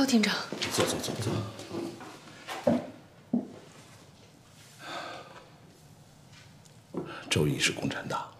高厅长。坐坐坐坐。周毅是共产党，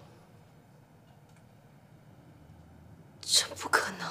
这不可能。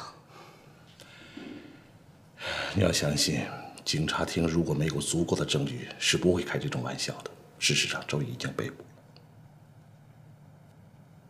你要相信，警察厅如果没有足够的证据，是不会开这种玩笑的。事实上，周毅已经被捕了。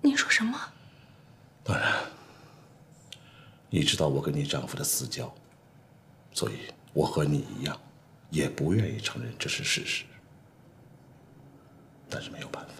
您说什么？当然，你知道我跟你丈夫的私交，所以我和你一样，也不愿意承认这是事实。但是没有办法，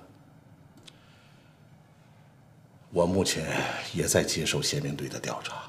我目前也在接受宪兵队的调查。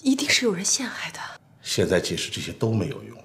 一定是有人陷害的。现在解释这些都没有用。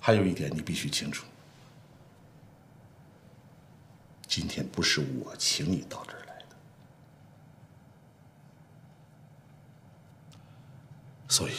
还有一点你必须清楚，今天不是我请你到这儿来的，所以，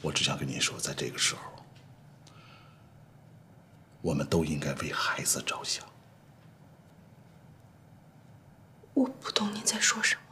我只想跟您说，在这个时候，我们都应该为孩子着想。我不懂您在说什么。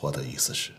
我的意思是。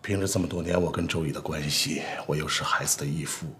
凭着这么多年我跟周宇的关系，我又是孩子的义父，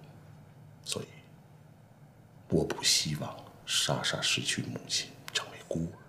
所以我不希望莎莎失去母亲，成为孤儿。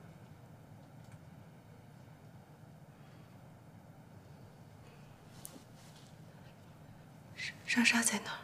莎莎在哪儿？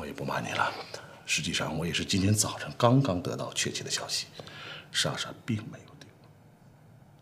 我也不瞒你了，实际上我也是今天早晨刚刚得到确切的消息，莎莎并没有丢，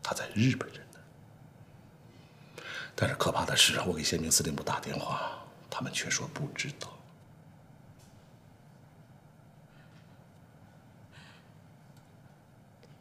她在日本人那。但是可怕的是，我给宪兵司令部打电话，他们却说不知道。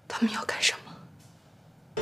他们要干什么？我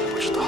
也不知道。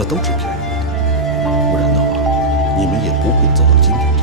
那都是骗人的。不然的话，你们也不会走到今天。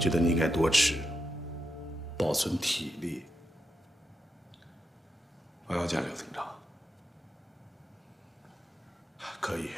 我觉得你应该多吃，保存体力。我要见刘厅长。可以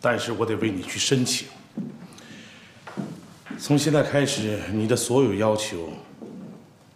但是我得为你去申请。从现在开始，你的所有要求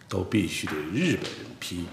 都必须得日本人批，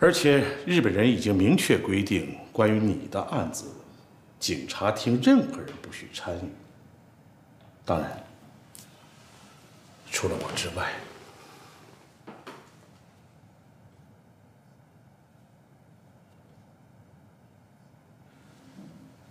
而且日本人已经明确规定，关于你的案子，警察厅任何人不许参与。当然，除了我之外。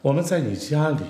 我们在你家里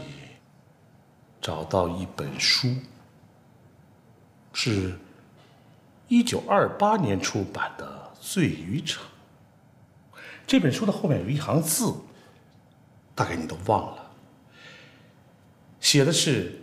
找到一本书，是一九二八年出版的《醉渔城》。这本书的后面有一行字，大概你都忘了，写的是“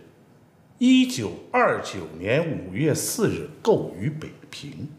一九二九年五月四日购于北平”。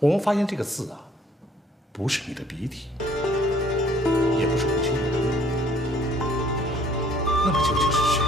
我们发现这个字啊，不是你的笔体，也不是吴秋雨。那么究竟是谁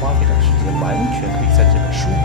花费点时间，完全可以在这本书里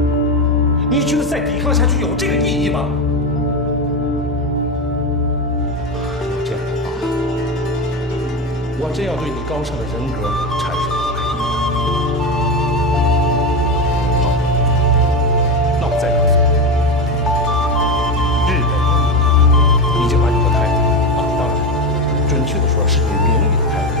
确的说是对名誉的态度，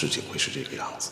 事情会是这个样子。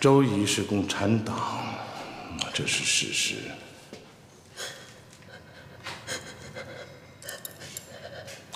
周仪是共产党，这是事实。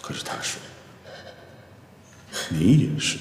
可是他说，你也是。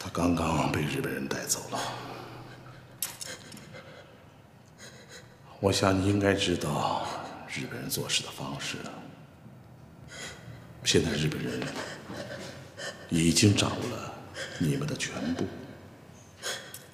他刚刚被日本人带走了。我想你应该知道日本人做事的方式。现在日本人已经掌握了你们的全部，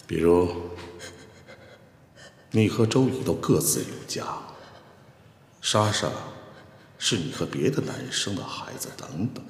比如你和周乙都各自有家，莎莎是你和别的男人生的孩子等等。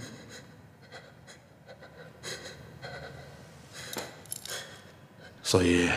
所以，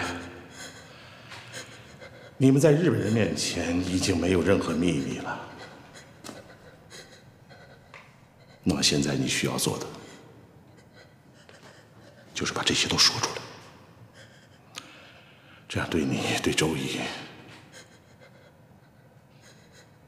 你们在日本人面前已经没有任何秘密了。那么现在你需要做的，就是把这些都说出来，这样对你、对周乙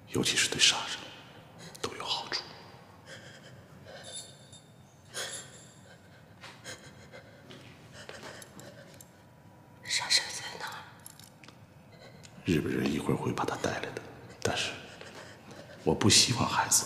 尤其是对杀人都有好处。莎莎在哪儿？日本人一会儿会把他带来的，但是我不希望孩子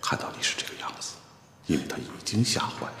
看到你是这个样子，因为他已经吓坏了。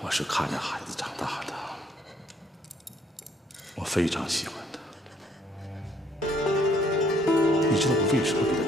我是看着孩子长大的，我非常喜欢他。你知道我为什么给他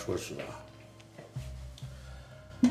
说实话。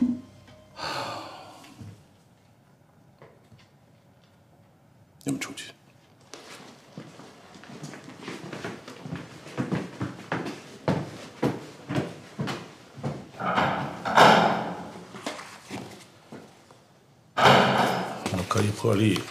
你们出去。我可以破例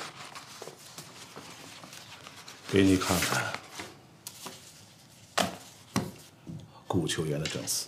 给你看看球员的证词。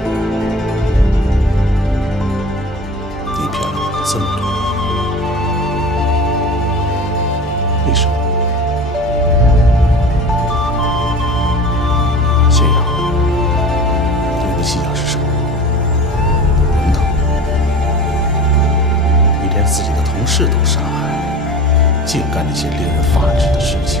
制度杀害净干那些令人发指的事情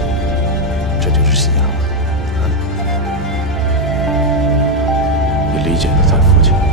这就是信仰你理解的太肤浅了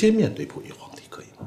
接面对溥仪皇帝，可以吗？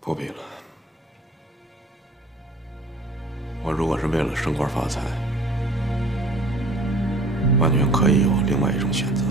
不必了。我如果是为了升官发财，完全可以有另外一种选择。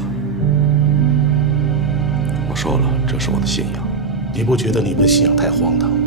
我说了，这是我的信仰。你不觉得你们的信仰太荒唐吗？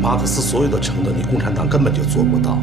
马克思所有的承诺，你共产党根本就做不到。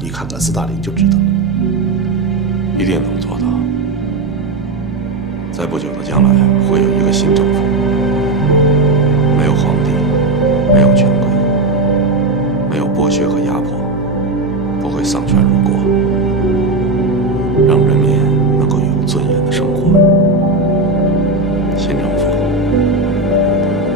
你看看斯大林就知道了。一定能做到。在不久的将来，会有一个新政府，没有皇帝，没有权贵，没有剥削和压迫，不会丧权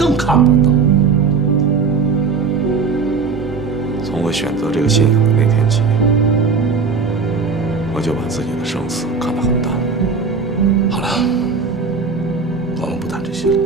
更看不到。从我选择这个信仰的那天起，我就把自己的生死看得很淡。好了，我们不谈这些了，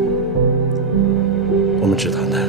我们只谈谈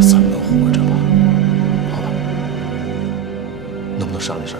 咱们能活着吧，好吧？能不能商量商量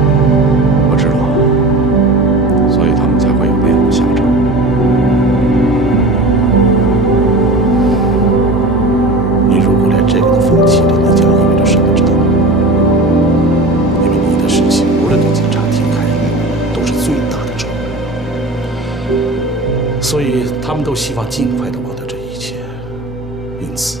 因此，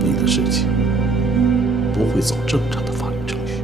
你的事情不会走正常的法律程序，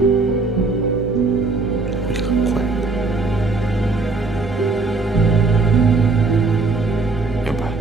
会很快。明白？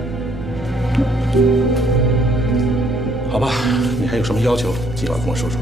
好吧，你还有什么要求，尽管跟我说说。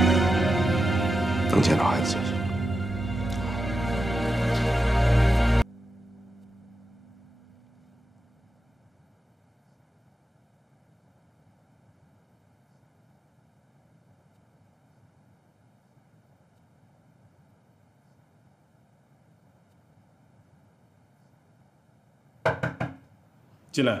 进来。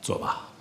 坐吧。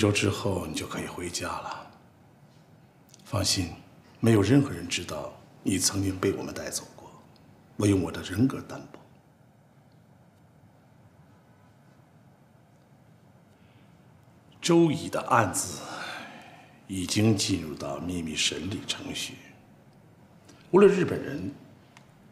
一周之后你就可以回家了。放心，没有任何人知道你曾经被我们带走过，我用我的人格担保。周乙的案子已经进入到秘密审理程序，无论日本人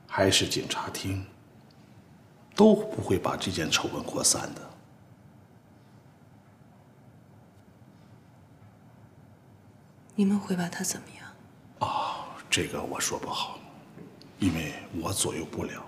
还是警察厅，都不会把这件丑闻扩散的。你们会把他怎么样？这个我说不好，因为我左右不了，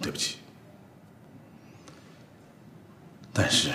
对不起。但是，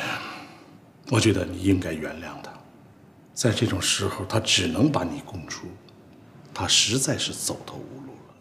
我觉得你应该原谅他，在这种时候，他只能把你供出，他实在是走投无路了。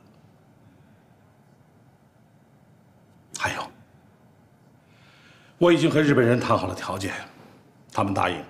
还有，我已经和日本人谈好了条件，他们答应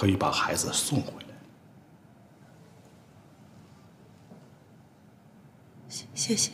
可以把孩子送回来。谢谢谢。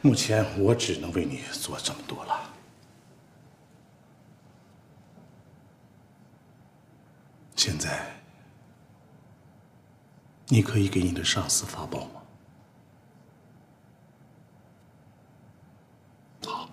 目前我只能为你做这么多了。现在，你可以给你的上司发报吗？好。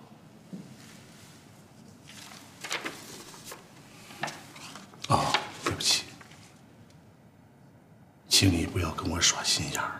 哦，对不起，请你不要跟我耍心眼儿。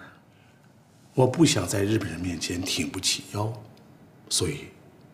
我不想在日本人面前挺不起腰，所以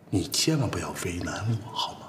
你千万不要为难我，好吗？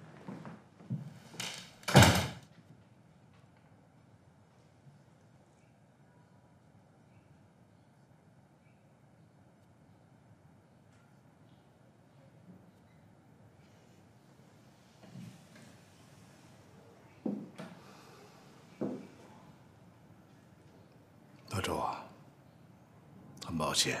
抱歉，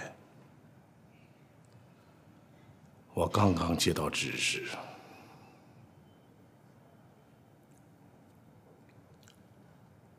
我刚刚接到指示，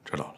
知道了。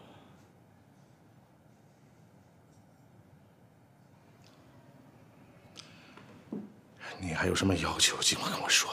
你还有什么要求，尽管跟我说。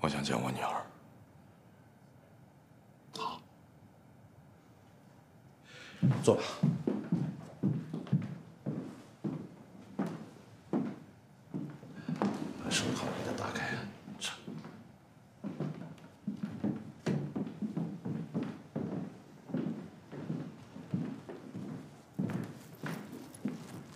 我想见我坐吧。